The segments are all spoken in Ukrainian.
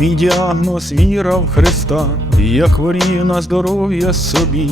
Мій діагноз віра в Христа, я хворію на здоров'я собі,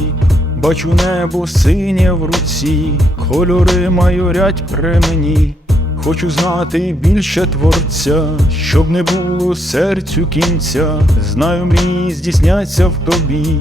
бачу небо синє в руці, кольори майорять при мені. Хочу знати більше творця, щоб не було серцю кінця. Знаю, мрії здійсняться в тобі,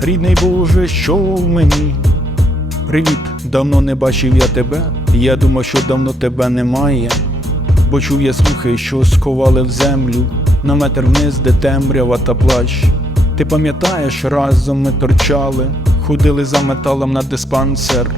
рідний Боже, що в мені. Привіт, давно не бачив я тебе. Я думав, що давно тебе немає. Бо чув я слухи, що сховали в землю, на метр вниз, де темрява та плащ. Ти пам'ятаєш, разом ми торчали, ходили за металом на диспансер,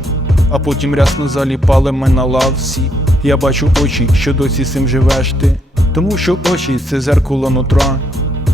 а потім рясно заліпали ми на лавці. Я бачу очі, що досі цим живеш ти, тому що очі це зеркало нутра.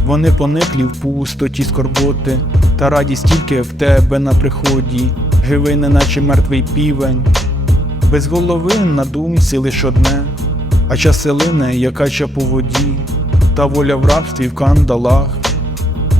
Вони пониклі в пустоті скорботи, та радість тільки в тебе на приході, живий, неначе мертвий півень, без голови на думці лиш одне, а часелине, яка ча по воді, та воля в рабстві в кандалах,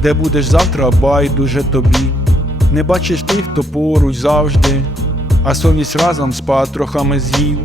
де будеш завтра, байдуже тобі, не бачиш тих, хто поруч завжди, а совість разом з патрохами з'їв.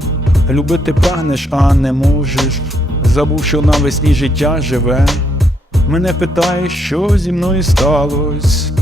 Любити прагнеш, а не можеш, забув, що навесні життя живе. Мене питаєш, що зі мною сталося.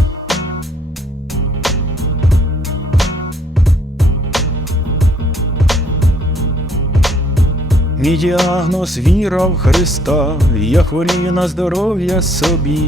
Мій діагноз віра в Христа, я хворію на здоров'я собі,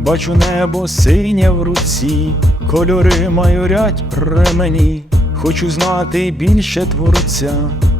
бачу небо синє в руці, кольори майорять при мені, хочу знати більше творця,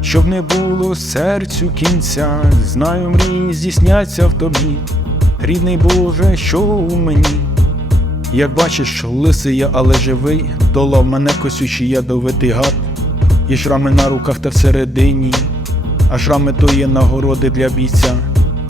щоб не було серцю кінця, знаю, мрії здійсняться в тобі, рідний Боже, що у мені. Як бачиш, лисий я, але живий, долав мене косючий ядовитий гад, є шрами на руках та всередині, а шрами то є нагороди для бійця.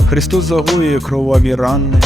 Христос загоює кроваві рани,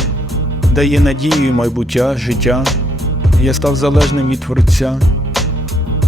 дає надію і майбуття, життя. Я став залежним від Творця,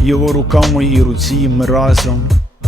його рука в моїй руці, ми разом.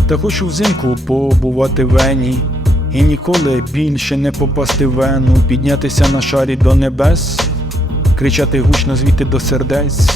Та хочу взимку побувати в вені, і ніколи більше не попасти в вену, піднятися на шарі до небес, кричати гучно звідти до сердець.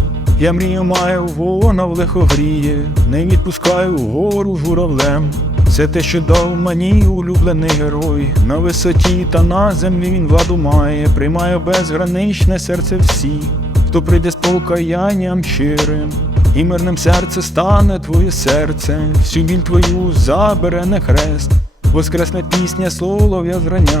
Я мрію маю, вона в лихо гріє, не відпускаю вгору журавлем. Це те, що дав мені улюблений герой. На висоті та на землі він владу має, приймає безграничне серце всіх, хто прийде з покаянням щирим, і мирним серце стане твоє серце, всю біль твою забере на хрест, воскресне пісня солов'я зрання,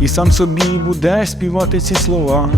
і сам собі будеш співати ці слова.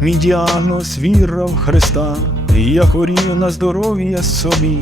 Мій діагноз віра в Христа, я хворію на здоров'я собі,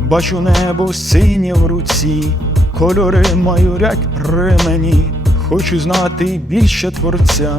бачу небо синє в руці, кольори майорять при мені, хочу знати більше творця,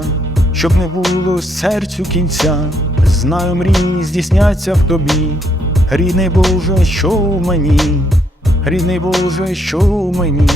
щоб не було серцю кінця, знаю, мрії здійсняться в тобі, рідний Боже, що в мені, рідний Боже, що в мені.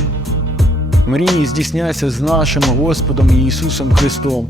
Мрії здійсняться з нашим Господом Ісусом Христом.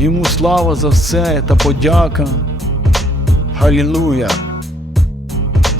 Йому слава за все та подяка. Халілуя!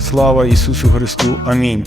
Слава Ісусу Христу. Амінь.